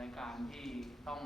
รายการที่ต้อง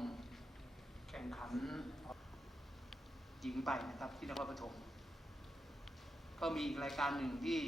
แข่งขันหญิงไปนะครับ ที่นครปฐมก็มีอีกรายการหนึ่งที่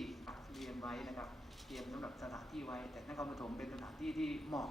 เตรียมไว้นะครับเตรียมสำหรับสถานที่ไว้ แต่นครปฐมเป็นสถานที่ที่เหมาะ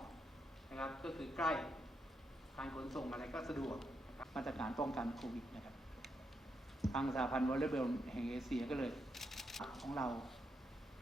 นะครับ ก็คือใกล้การขนส่งอะไรก็สะดวกนะครับมาตรการป้องกันโควิดนะครับ ทางสหพันธ์วอลเลย์บอลแห่งเอเชียก็เลย ของเรา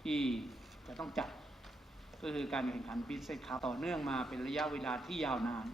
ที่จะต้องจัด ก็คือการแข่งขันปินเซตคัพต่อเนื่องมาเป็นระยะเวลาที่ยาวนาน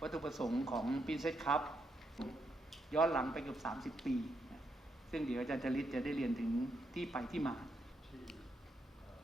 วัตถุประสงค์ของปินเซตคัพย้อนหลังไปเกือบ30 ปีนะซึ่งเดี๋ยวอาจารย์จริตจะได้เรียนถึงที่ไปที่มาที่เอ่อ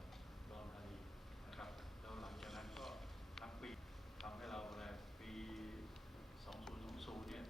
ดอนธานีนะครับแล้วหลังจากนั้นก็ทั้งปีทำให้เราในปี2020เนี่ย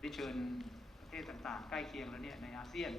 ได้เชิญประเทศต่างๆ ใกล้เคียงแล้วเนี่ยในอาเซียน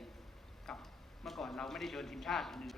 กับเมื่อก่อนเราไม่ได้เชิญทีมชาติอันหนึ่ง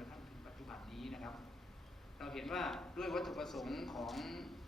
เราเห็นว่าด้วยวัตถุประสงค์ของ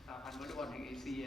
สหพันธ์วอลเลย์บอลแห่งเอเชีย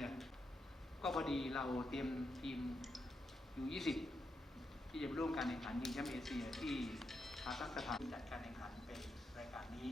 ก็พอดีเราเตรียมทีมอยู่ 20 ที่จะร่วมการแข่งขันยิงแชมป์เอเชียที่คาซัคสถานจัดการแข่งขันเป็นรายการนี้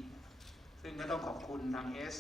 ซึ่งก็ต้องขอบคุณทางเอส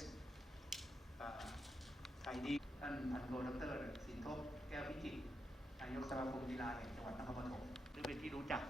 ไทยดีท่านพันโทดรสินทบแก้วพิจิตรนายกสมาคมกีฬาแห่งจังหวัดนครปฐมหรือเป็นที่รู้จัก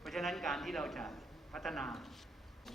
เพราะฉะนั้นการที่เราจะพัฒนา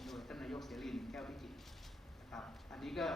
โดยท่านนายกเสรินแก้วพิจิตรนะครับอันนี้ก็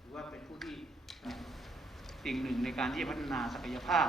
ถือว่าเป็นผู้ที่สิ่งหนึ่งในการที่จะพัฒนาศักยภาพ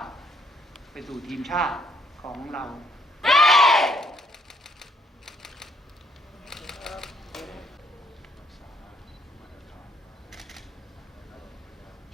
ไปสู่ทีมชาติของเรา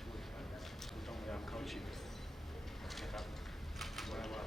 ช่วยกันต้องพยายามเข้าชิงนะครับแม้ว่า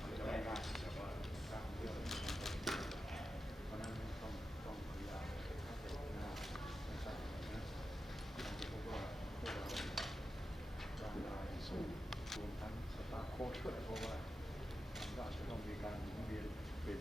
มันจะไม่ง่ายแต่ว่าสร้างเรื่องเพราะฉะนั้นต้องต้องพยายามนะนะครับนะเพราะว่าพวกเราร่ สู้รวมทั้งสตาร์โค้ชด้วยเพราะว่ามันก็อาจจะต้องมีการหมุนเวียนเปลี่ยน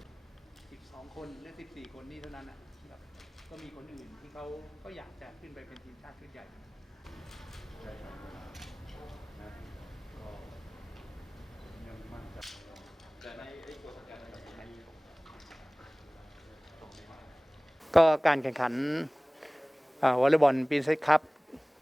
12 คนหรือ 14 คนนี่เท่านั้นนะครับก็มีคนอื่นที่เขาก็อยากจะขึ้นไปเป็นทีมชาติชุดใหญ่ใช้การเวลานะก็ยังมั่นใจว่าแต่ในไอ้กฎสัญญาณแบบนี้ก็การแข่งขันวอลเลย์บอลปีนเซตคัพ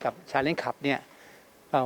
กับชาเลนจ์คัพเนี่ย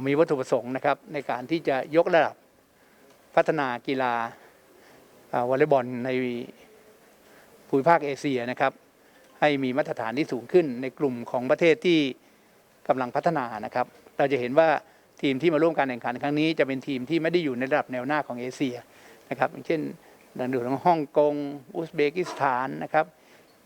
มีวัตถุประสงค์นะครับในการที่จะยกระดับพัฒนากีฬาวอลเลย์บอลในภูมิภาคเอเชียนะครับ ให้มีมาตรฐานที่สูงขึ้นในกลุ่มของประเทศที่กำลังพัฒนานะครับ เราจะเห็นว่าทีมที่มาร่วมการแข่งขันครั้งนี้จะเป็นทีมที่ไม่ได้อยู่ในระดับแนวหน้าของเอเชียนะครับอย่างเช่นดังดูของฮ่องกง อุซเบกิสถานนะครับ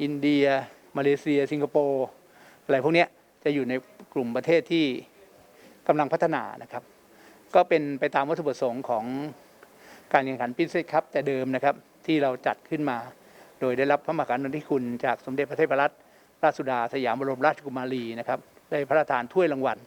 อินเดีย มาเลเซีย สิงคโปร์อะไรพวกนี้จะอยู่ในกลุ่มประเทศที่ กำลังพัฒนานะครับ ก็เป็นไปตามวัตถุประสงค์ของการแข่งขันปินเซตครับแต่เดิมนะครับที่เราจัดขึ้นมา โดยได้รับพระมหากรุณาธิคุณ จากสมเด็จพระเทพรัตนราชสุดาสยามบรมราชกุมารีนะครับได้พระราชทานถ้วยรางวัล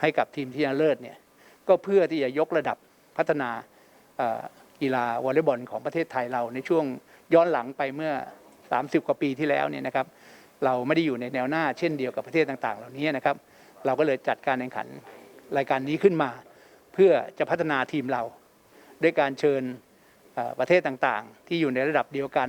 ให้กับทีมที่ชนะเลิศเนี่ยก็เพื่อที่จะยกระดับพัฒนาอ่ากีฬาวอลเลย์บอลของประเทศไทยเราในช่วงย้อนหลังไปเมื่อ 30 กว่าปีที่แล้วเนี่ยนะครับ เราไม่ได้อยู่ในแนวหน้าเช่นเดียวกับประเทศต่างๆ เหล่านี้นะครับ เราก็เลยจัดการแข่งขันรายการนี้ขึ้นมา เพื่อจะพัฒนาทีมเรา ด้วยการเชิญประเทศต่างๆ ที่อยู่ในระดับเดียวกัน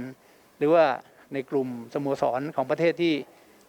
หรือว่าในกลุ่มสโมสรของประเทศที่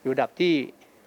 อยู่ระดับที่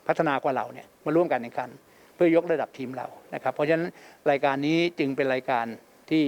พัฒนากว่าเราเนี่ยมาร่วมกันแข่งขัน เพื่อยกระดับทีมเรานะครับ เพราะฉะนั้นรายการนี้จึงเป็นรายการที่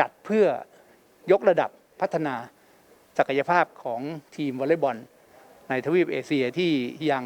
จัดเพื่อยกระดับพัฒนาศักยภาพของทีมวอลเลย์บอลในทวีปเอเชียที่ยัง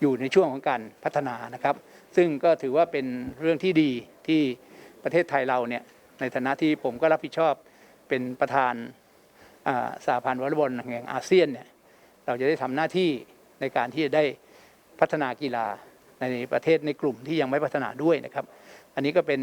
อยู่ในช่วงของการพัฒนานะครับ ซึ่งก็ถือว่าเป็นเรื่องที่ดีที่ประเทศไทยเราเนี่ยในฐานะที่ผมก็รับผิดชอบเป็นประธานอ่าสหพันธ์วอลเลย์บอลแห่งอาเซียนเนี่ยเราจะได้ทำหน้าที่ในการที่จะได้พัฒนากีฬาในประเทศในกลุ่มที่ยังไม่พัฒนาด้วยนะครับ อันนี้ก็เป็น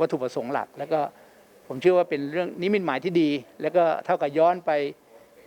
วัตถุประสงค์หลัก แล้วก็ผมเชื่อว่าเป็นเรื่องนิมิตหมายที่ดี แล้วก็เท่ากับย้อนไป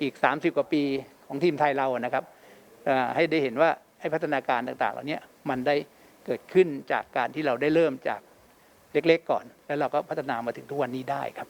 อีก 30 กว่าปีของทีมไทยเรานะครับให้ได้เห็นว่า ให้พัฒนาการต่างๆ เหล่านี้มันได้เกิดขึ้นจากการที่เราได้เริ่มจากเล็กๆก่อน แล้วเราก็พัฒนามาถึงทุกวันนี้ได้ครับ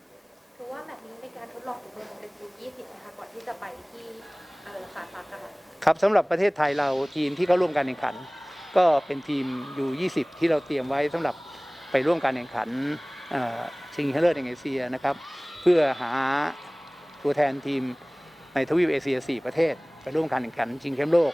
คือว่าแบบนี้ในการทดลองของเมืองเป็นยู20นะคะก่อนที่จะไปที่เอ่อสาขาตลาดครับสำหรับประเทศไทยเราทีมที่เข้าร่วมการแข่งขัน ก็เป็นทีมอยู่20 ที่เราเตรียมไว้สำหรับไปร่วมการแข่งขันเอ่อชิงชนะเลิศแห่งเอเชียนะครับ เพื่อหาตัวแทนทีมในทวีปเอเชีย 4 ประเทศ ไปร่วมการแข่งขันชิงแชมป์โลก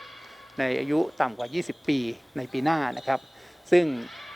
ในอายุต่ำกว่า 20 ปีในปีหน้านะครับ ซึ่ง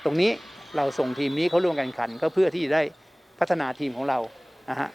ตรงนี้เราส่งทีมนี้เขาร่วมกันขันก็เพื่อที่จะได้พัฒนาทีมของเรานะฮะ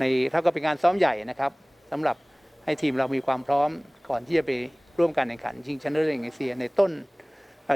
ในถ้าก็เป็นการซ้อมใหญ่นะครับสำหรับให้ทีมเรามีความพร้อมก่อนที่จะไปร่วมการแข่งขันชิงชมป์โลกเอเชียในต้น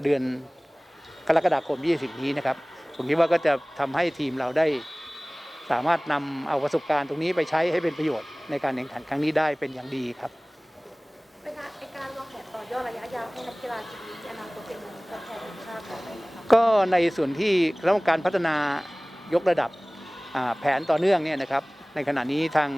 เดือนกรกฎาคม 20 นี้นะครับผมคิดว่าก็จะทำให้ทีมเราได้สามารถนำเอาประสบการณ์ตรงนี้ไปใช้ให้เป็นประโยชน์ในการแข่งขันครั้งนี้ได้เป็นอย่างดีครับ ก็ในส่วนที่เรื่องการพัฒนายกระดับแผนต่อเนื่องเนี่ยนะครับ ในขณะนี้ทาง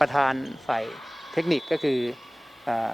ประธานฝ่ายเทคนิคก็คือ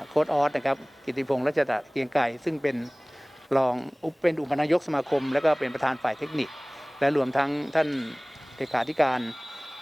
โค้ดออสนะครับกิติพงษ์รัชตะเกียงไก่ซึ่งเป็นรองอุปเป็นอุปนายกสมาคม แล้วก็เป็นประธานฝ่ายเทคนิค และรวมทั้งท่านเลขาธิการ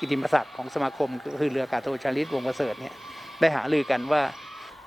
กิติมศักดิ์ของสมาคมคือเรืออากาศโทชาลิตวงประเสริฐเนี่ยได้หารือกันว่า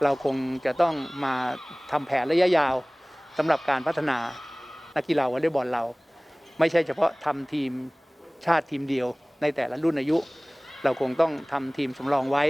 เราคงจะต้องมาทำแผนระยะยาวสำหรับการพัฒนา นักกีฬาวอลเลย์บอลเรา ไม่ใช่เฉพาะทำทีมชาติทีมเดียวในแต่ละรุ่นอายุ เราคงต้องทำทีมสำรองไว้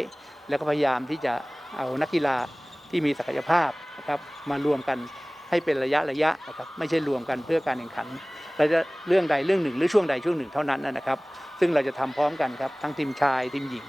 แล้วก็พยายามที่จะเอานักกีฬาที่มีศักยภาพนะครับมารวมกันให้เป็นระยะระยะนะครับไม่ใช่รวมกันเพื่อการแข่งขันเราจะเรื่องใดเรื่องหนึ่งหรือช่วงใดช่วงหนึ่งเท่านั้นนะครับ ซึ่งเราจะทำพร้อมกันครับทั้งทีมชายทีมหญิง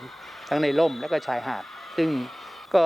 ทั้งในร่มและก็ชายหาด ซึ่งก็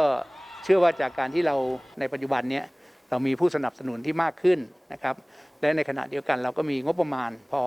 เชื่อว่าจากการที่เราในปัจจุบันเนี้ย เรามีผู้สนับสนุนที่มากขึ้นนะครับและในขณะเดียวกันเราก็มีงบประมาณ พอ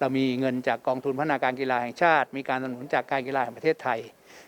เรามีเงินจากกองทุนพัฒนาการกีฬาแห่งชาติ มีการสนับสนุนจากการกีฬาแห่งประเทศไทย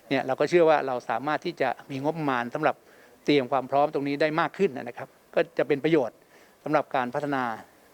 เนี่ยเราก็เชื่อว่าเราสามารถที่จะมีงบประมาณสำหรับเตรียมความพร้อมตรงนี้ได้มากขึ้นนะครับ ก็จะเป็นประโยชน์สำหรับการพัฒนา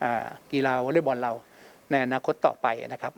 อ่ากีฬาวอลเลย์บอลเราในอนาคตต่อไปนะครับ